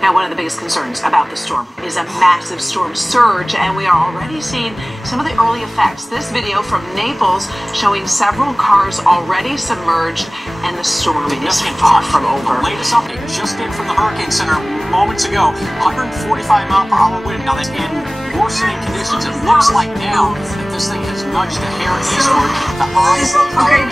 Now, one of the biggest concerns about the storm is a massive storm surge, and we are already seeing some of the early effects. This video from Naples showing several cars already submerged, and the storm is far from over. The latest update just in from the Hurricane Center moments ago. 145 mile per hour wind. Now that's in worsening conditions. It looks like now that this thing has nudged a hair eastward. The odds Okay,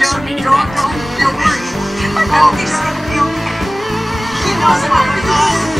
don't, don't, don't, don't worry. He's gonna be okay. He knows what we're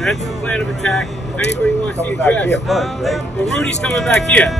That's the plan of attack. If anybody wants to address. Well, Rudy's coming back here.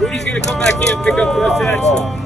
Rudy's going to come back here and pick up the rest of that stuff.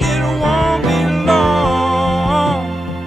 It won't be long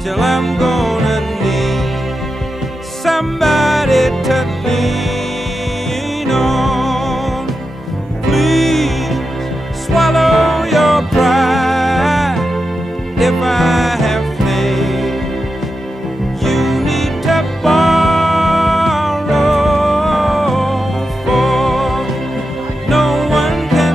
till I'm gonna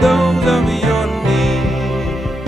those of your needs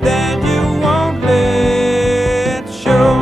that you won't let show.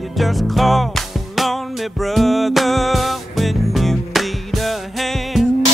You just call on me, brother, when you need a hand.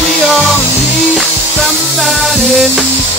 We all need somebody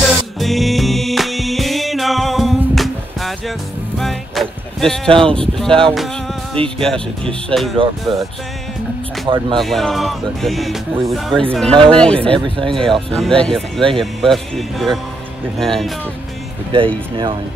to lean on. I just might. This town's the towers. These guys have just saved our butts. Pardon my language, but uh, we was breathing been mold and everything else, and they have they have busted their behinds for, for days now and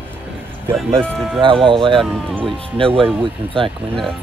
got most of the drywall out, and there's no way we can thank them enough.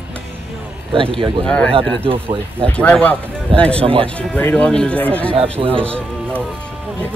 Thank you again. We're happy to do it for you. Thank you. Very welcome. Thanks so much. Great organization. Absolutely. You know,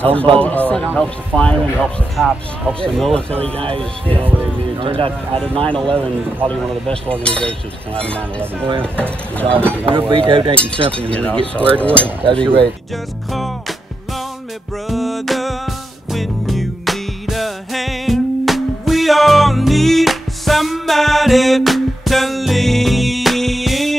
helps, all, uh, helps the firemen, helps the cops, helps the military guys. You know, I mean, it turned out out of 9/11, probably one of the best organizations to come out of 9/11. Well, You know, you know, we'll be uh, donating something when you know, we get so, squared uh, away. That'd be great. Just call on me, brother, when you need a hand. We all need somebody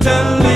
to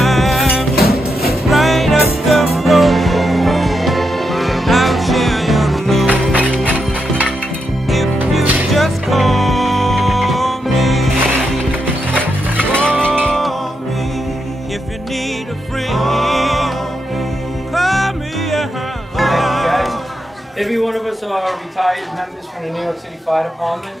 are retired members from the New York City Fire Department.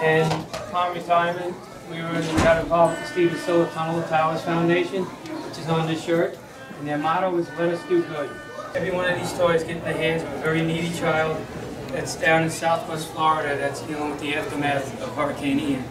And upon retirement, we were got involved with the Steve Siller Tunnel Towers Foundation, which is on this shirt. And their motto is let us do good. Every one of these toys get in the hands of a very needy child that's down in southwest Florida that's dealing with the aftermath of Hurricane Ian.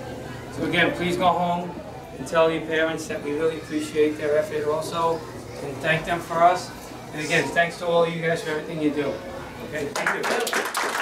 So again, please go home, and tell your parents that we really appreciate their effort also, and thank them for us. And again, thanks to all of you guys for everything you do. Okay, thank you.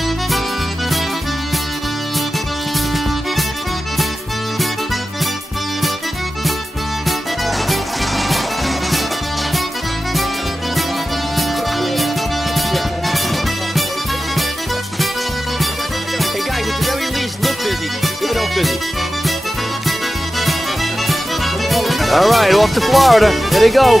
All right, off to Florida. Here they go.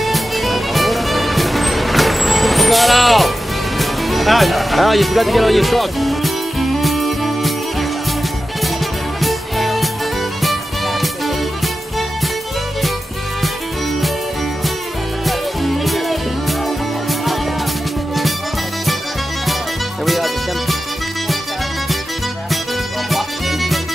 Al. Al, you forgot to get on your truck.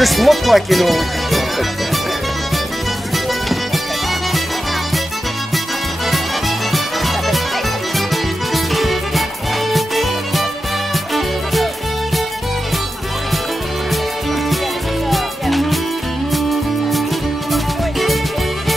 Just look like you know.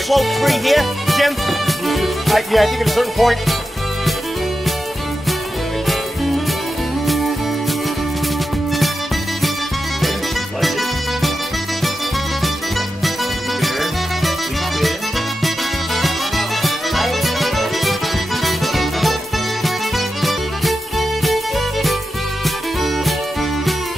Slope three here, Jim. I, yeah, I think at a certain point.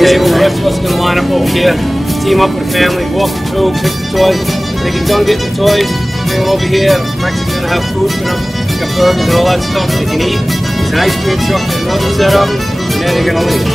Table, the rest of us are gonna line up over here, team up with the family, walk them through, pick the toys. They can done get the toys, bring them over here. Max is gonna have food for them, got burgers and all that stuff they can eat. There's an ice cream truck, there's another setup, and then they're gonna leave.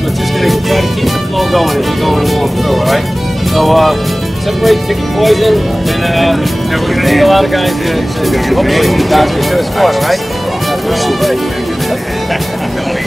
So it's just gonna try to keep the flow going as we're going along through, all right? So, uh, separate, pick your poison, and, uh, and we're gonna need a lot of guys to, to hopefully, guys can do a squad, all right?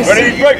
Ready to break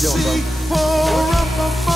to see, pour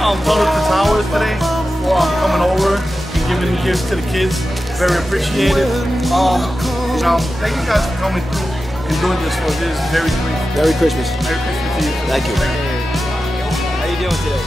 um, Tunnel to Towers today for um, coming over and giving gifts to the kids. Very appreciated. Um, you know, thank you guys for coming through and doing this for us. This very sweet. Merry Christmas. Merry Christmas to you. Thank you. How you doing today?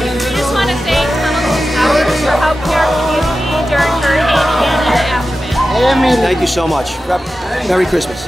We just want to thank Tunnel to Towers for helping our community during Hurricane Ian and the aftermath. Thank you so much. Merry Christmas.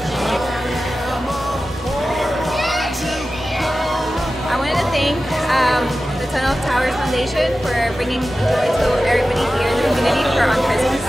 Tunnel of Towers Foundation for bringing joy to everybody here in the community for on Christmas.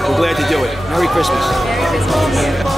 I'm glad to do it. Merry Christmas. Merry Christmas.